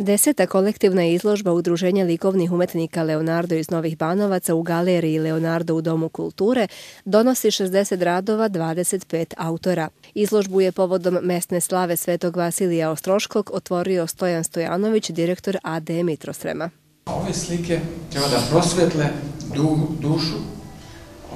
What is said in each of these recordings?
Deseta kolektivna izložba Udruženja likovnih umetnika Leonardo iz Novih Banovaca u galeriji Leonardo u Domu kulture donosi 60 radova 25 autora. Izložbu je povodom mesne slave Svetog Vasilija Ostroškog otvorio Stojan Stojanović, direktor AD Mitrosrema. Ove slike treba da prosvetle du, dušu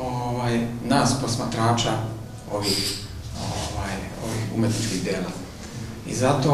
ovaj, nas posmatrača ovih, ovaj, ovih umetničkih dela. I zato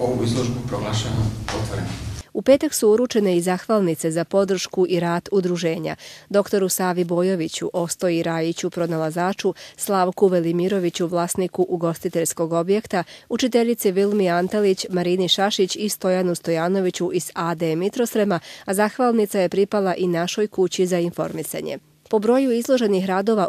ovu izložbu proglašavam otvorenom. U petak su uručene i zahvalnice za podršku i rad udruženja. Doktoru Savi Bojoviću, Ostoji Rajiću, pronalazaču, Slavku Velimiroviću, vlasniku ugostiteljskog objekta, učiteljice Vilmi Antalić, Marini Šašić i Stojanu Stojanoviću iz AD Mitrosrema, a zahvalnica je pripala i našoj kući za informisanje. Po broju izloženih radova,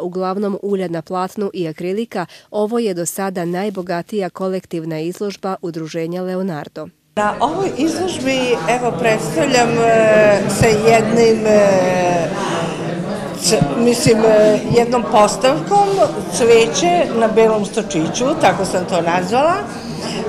uglavnom ulja na platnu i akrilika, ovo je do sada najbogatija kolektivna izložba Udruženja Leonardo. Na ovoj izložbi evo predstavljam e, sa jednim e, mislim e, jednom postavkom cveće na belom stočiću, tako sam to nazvala.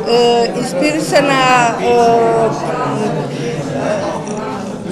E, inspirisana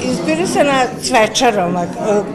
inspirisana cvečarama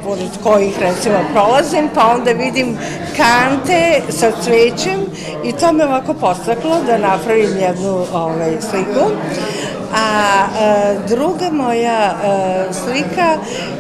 pored kojih recimo prolazim, pa onda vidim kante sa cvećem i to me ovako postaklo da napravim jednu ovaj, sliku. A druga moja slika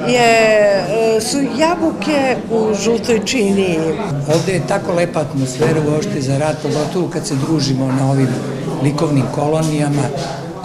je, su jabuke u žutoj činiji. Ovde je tako lepa atmosfera uošte za rad, pogotovo kad se družimo na ovim likovnim kolonijama,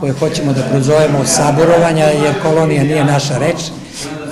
koje hoćemo da prozovemo saborovanja, jer kolonija nije naša reč,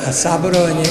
a saborovanje,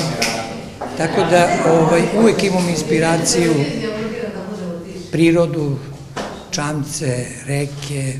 tako da ovaj, uvek imamo inspiraciju, prirodu, čamce, reke,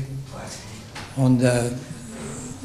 onda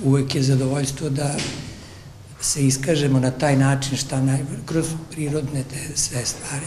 uvek je zadovoljstvo da se iskažemo na taj način šta naj, kroz prirodne te sve stvari.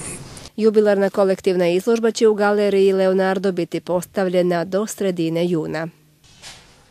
Jubilarna kolektivna izložba će u galeriji Leonardo biti postavljena do sredine juna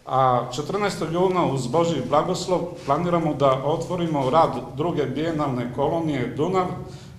a 14. juna uz Božji blagoslov planiramo da otvorimo rad druge bijenalne kolonije Dunav,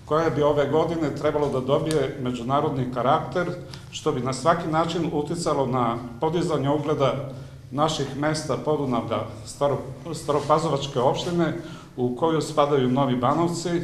koja bi ove godine trebalo da dobije međunarodni karakter, što bi na svaki način uticalo na podizanje ugleda naših mesta Podunavlja Staro, Staropazovačke opštine, u koju spadaju Novi Banovci,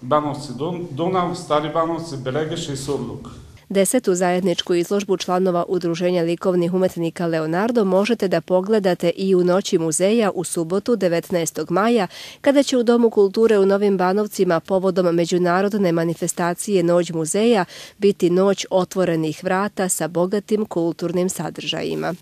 Banovci Dunav, Stari Banovci, Belegeš i Surluk. Desetu zajedničku izložbu članova Udruženja likovnih umetnika Leonardo možete da pogledate i u Noći muzeja u subotu 19. maja, kada će u Domu kulture u Novim Banovcima povodom međunarodne manifestacije Noć muzeja biti noć otvorenih vrata sa bogatim kulturnim sadržajima.